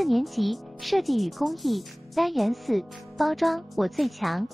四年级设计与工艺单元四包装我最强。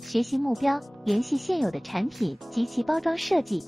学习目标：联系现有的产品及其包装设计。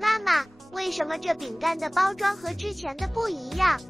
妈妈，为什么这饼干的包装和之前的不一样？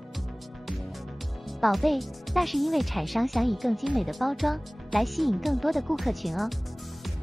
宝贝，那是因为厂商想以更精美的包装来吸引更多的顾客群哦。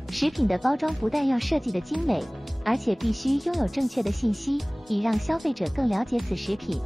食品的包装不但要设计的精美，而且必须拥有正确的信息，以让消费者更了解此食品。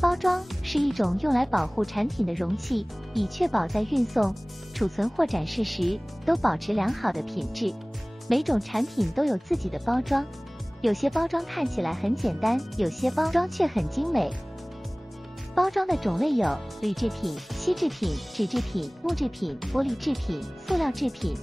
包装是一种用来保护产品的容器，以确保在运送、储存或展示时都保持良好的品质。每种产品都有自己的包装，有些包装看起来很简单，有些包装却很精美。包装的种类有铝制品、锡制品、纸制品、木制品、玻璃制品、塑料制品。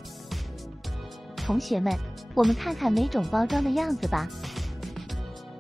同学们，我们看看每种包装的样子吧。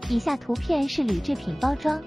以下图片是铝制品包装。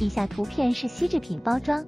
以下图片是锡制品包装。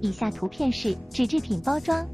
以下图片是纸制品包装。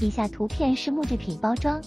以下图片是木制品包装。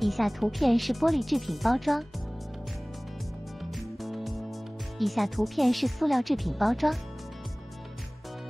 以下图片是玻璃制品包装。以下图片是塑料制品包装。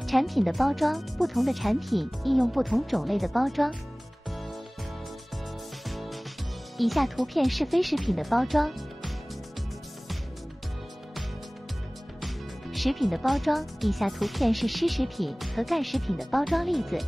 产品的包装，不同的产品应用不同种类的包装。以下图片是非食品的包装。食品的包装，以下图片是湿食品和干食品的包装例子。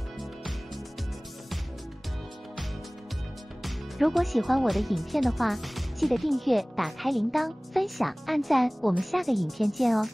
如果喜欢我的影片的话，记得订阅、打开铃铛、分享、按赞。我们下个影片见哦！